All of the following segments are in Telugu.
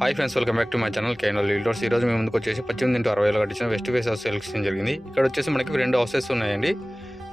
Hi friends welcome back to my channel canal leaders ఈ రోజు మేము ముందుకు వచ్చేసి పద్దెనిమిది ఇంటూ అరవై వేలు కట్టించిన వెస్ట్ ఫేస్ హౌస్ సెలెక్షన్ జరిగింది. ఇక్కడ వచ్చేసి మనకి రెండు హౌసెస్ ఉన్నాయండి.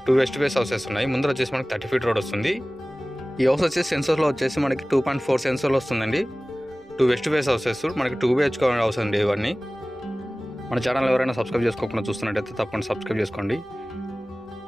టూ వెస్ట్ ఫేస్ హౌసెస్ ఉన్నాయి. ముందర వచ్చేసి మనకి థర్టీ ఫీట్ రోడ్ వస్తుంది. ఈ హౌస్ వచ్చేసి సెన్సర్లో వచ్చేసి మనకి టూ పాయింట్ ఫోర్ సెన్సర్లు వస్తుందండి. టూ వెస్ట్ ఫేస్ హౌసెస్ మనకి టూ బిహెచ్కో హౌస్ అండి ఇవన్నీ. మన ఛానల్ ఎవరైనా సబ్స్క్రైబ్ చేసుకోకుండా చూస్తున్నట్టయితే తప్పకుండా సబ్స్క్రైబ్ చేసుకోండి.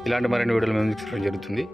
ఇలాంటి మరిన్ని వీడియోలు మేము తీసుకోవడం జరుగుతుంది.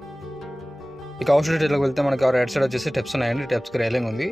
ఇక హౌస్ డీటెయిల్కి వెళ్తే మనకి రైట్ సైడ్ వచ్చేసి టెప్స్ ఉన్నాయండి. టెప్స్కి రైలింగ్ ఉంది.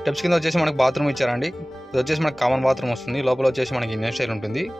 స్టెప్స్ కింద వచ్చేసి మనకి బాత్రూమ్ ఇచ్చారండి. ఇది వచ్చేసి మనకి కామన్ బాత్రూమ్ వస్తుంది. లోపల వచ్చేసి మనకి ఇండియన్ స్టైల్ ఉంటుంది.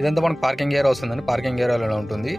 ఇదంతా మనకు పార్కింగ్ ఏరియా వస్తుందండి. పార్కింగ్ ఏరియాలో ఉంటుంది.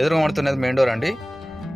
ఎదురు పడుతున్నది మెయిన్ డోర్ అండి.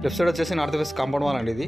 లెఫ్ట్ సైడ్ వచ్చేసి నార్త్ వెస్ట్ కాంపౌండ్ వాల్ అండి ఇది.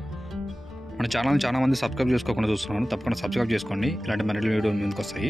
మన ఛానల్ చాలా మంది సబ్స్క్రైబ్ చేసుకోకుండా చూస్తున్నాను తప్పకుండా సబ్స్క్రైబ్ చేసుకోండి. ఇలాంటి మరిన్ని వీడియోలు ముందుకు వస్తాయి.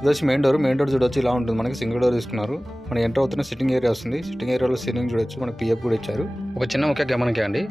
ఇది వచ్చి మెయిన్ డోర్ మెయిన్ డోర్ చూడొచ్చు. ఇలా ఉంటుంది. మనకి సింగిల్ డోర్ తీసుకున్నారు. మనం ఎంటర్ అవుతున్న సిట్టింగ్ ఏరియా వస్తుంది. సిట్టింగ్ ఏరియాలో సీలింగ్ చూడొచ్చు. మనకి పిఎఫ్ కూడా ఇచ్చారు. ఒక చిన్న ముఖ్య గమనికే అండి.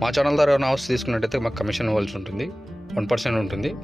మా ఛానల్ ద్వారా ఏమైనా హౌస్ తీసుకున్నట్టయితే మాకు కమిషన్ ఇవ్వాల్సి ఉంటుంది. వన్ పర్సెంట్ ఉంటుంది.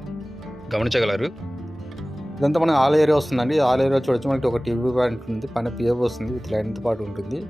గమనించగలరు. ఇదంతా మనకి ఆల్ ఏరియా వస్తుందండి. ఆల్ ఏరియా చూడొచ్చు. మనకి ఒక టీవీ పాయింట్ ఉంది పైన పిఎఫ్ వస్తుంది. విత్ లైన్తో పాటు ఉంటుంది.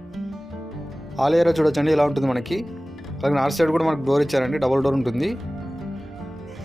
ఆల్ ఏరియా చూడొచ్చండి. ఇలా ఉంటుంది మనకి? అలాగే నార్త్ సైడ్ కూడా మనకి డోర్ ఇచ్చారండి. డబుల్ డోర్ ఉంటుంది.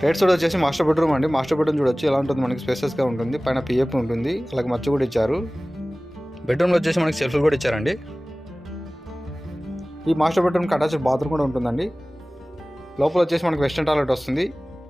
రైట్ సైడ్ వచ్చేసి మాస్టర్ బెడ్రూమ్ అండి. మాస్టర్ బెడ్రూమ్ చూడొచ్చు. ఎలా ఉంటుంది మనకి? స్పేసెస్గా ఉంటుంది. పైన పిఎఫ్ ఉంటుంది. అలాగే మచ్చ కూడా ఇచ్చారు. బెడ్రూమ్లో వచ్చేసి మనకి సెల్ఫ్లు కూడా ఇచ్చారండి. ఈ మాస్టర్ బెడ్రూమ్కి అటాచ్డ్ బాత్రూమ్ కూడా ఉంటుందండి. లోపల వచ్చేసి మనకి వెస్టర్న్ టాయిలెట్ వస్తుంది.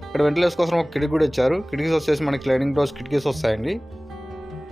ఇక్కడ వెంటిలేషన్ కోసం ఒక కిటికీ కూడా ఇచ్చారు. కిటికీస్ వచ్చేసి మనకి స్లైడింగ్ డోర్స్ కిటికీస్ వస్తాయండి.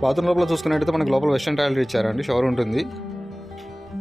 బాత్రూమ్ లోపల చూసుకున్నట్టయితే మనకి లోపల వెస్టర్న్ టాయిలెట్ ఇచ్చారండి. షవర్ ఉంటుంది.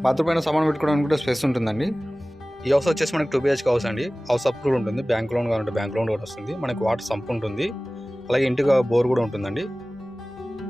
బాత్రూమ్ పైన సామాన్ పెట్టుకోవడానికి కూడా స్పేస్ ఉంటుందండి. ఈ హౌస్ వచ్చేసి మనకి టూ బిహెచ్కే హౌస్ అండి. హౌస్ అప్ కూడా ఉంటుంది. బ్యాంక్ లోన్ కావాలంటే బ్యాంక్ లోన్ కూడా వస్తుంది. మనకి వాటర్ సంప్ ఉంటుంది. అలాగే ఇంటికి బోర్ కూడా ఉంటుందండి.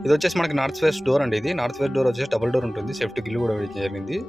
ఇది వచ్చేసి మనకి నార్త్ వెస్ట్ డోర్ అండి ఇది. నార్త్ వెస్ట్ డోర్ వచ్చేసి డబుల్ డోర్ ఉంటుంది. సేఫ్టీ గిల్లు కూడా వేయడం జరిగింది.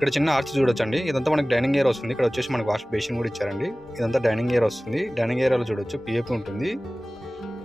ఇక్కడ చిన్న ఆర్చ్ చూడొచ్చండి. ఇదంతా మనకి డైనింగ్ ఏరియా వస్తుంది. ఇక్కడ వచ్చేసి మనకి వాష్ బేసిన్ కూడా ఇచ్చారండి. ఇదంతా డైనింగ్ ఏరియా వస్తుంది. డైనింగ్ ఏరియాలో చూడొచ్చు. పిఎఫ్ ఉంటుంది.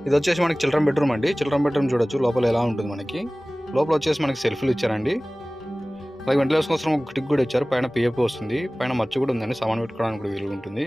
ఇది వచ్చేసి మనకి చిల్డ్రన్ బెడ్రూమ్ అండి. చిల్డ్రన్ బెడ్రూమ్ చూడొచ్చు. లోపల ఎలా ఉంటుంది మనకి. లోపల వచ్చేసి మనకి సెల్ఫీలు ఇచ్చారండి. అలాగే వెంటిలేషన్ కోసం ఒక కిటిక్ కూడా ఇచ్చారు. పైన పిఎఫ్ వస్తుంది. పైన మచ్చు కూడా ఉందండి. సామాన్ పెట్టుకోవడానికి కూడా వీలు ఉంటుంది.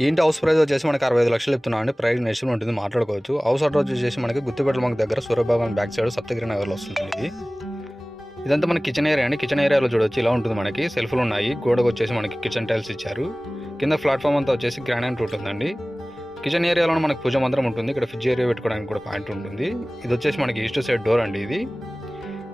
ఏంటి హౌస్ ప్రైస్ వచ్చేసి మనకి అరవై ఐదు లక్షలు చెప్తున్నాం అండి. ప్రైస్ నెక్స్ట్ ఉంటుంది. మాట్లాడుకోవచ్చు. హౌస్ అడ్రస్ వచ్చేసి మనకి గుత్తిపేటల మనకి దగ్గర సూర్యభాగం బ్యాక్ సైడ్ సప్తగిరి నగర్లో వస్తుంది. ఇది ఇదంతా మన కిచెన్ ఏరియా అండి. కిచెన్ ఏరియాలో చూడొచ్చు. ఇలా ఉంటుంది మనకి. సెల్ఫ్లు ఉన్నాయి. గోడకు వచ్చేసి మనకి కిచెన్ టైల్స్ ఇచ్చారు. కింద ప్లాట్ఫామ్ అంతా వచ్చేసి గ్రానైట్ ఉంటుందండి కిచెన్ ఏరియాలో మనకి పూజ మందిరం ఉంటుంది. ఇక్కడ ఫ్రిడ్జ్ ఏరియా పెట్టుకోవడానికి కూడా పాయింట్ ఉంటుంది. ఇది వచ్చేసి మనకి ఈస్ట్ సైడ్ డోర్ అండి ఇది.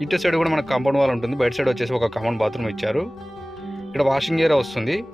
ఇటు సైడ్ కూడా మనకు కాంపౌండ్ వాల్ ఉంటుంది. బయట సైడ్ వచ్చేసి ఒక కామన్ బాత్రూమ్ ఇచ్చారు. ఇక్కడ వాషింగ్ ఏరియా వస్తుంది.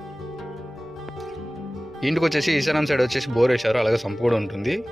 ఇంటికి వచ్చేసి ఈశాన్యం సైడ్ వచ్చేసి బోర్ వేశారు. అలాగే సంపు కూడా ఉంటుంది.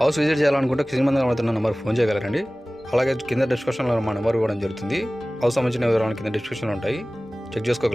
హౌస్ విజిట్ చేయాలనుకుంటే కింద మంది అవుతున్న నెంబర్ ఫోన్ చేయగలరండి. అలాగే కింద డిస్క్రిప్షన్లో మా నెంబర్ ఇవ్వడం జరుగుతుంది. అవసరం సంబంధించిన వివరాలు కింద డిస్క్రిప్షన్లో ఉంటాయి. చెక్ చేసుకోగలరు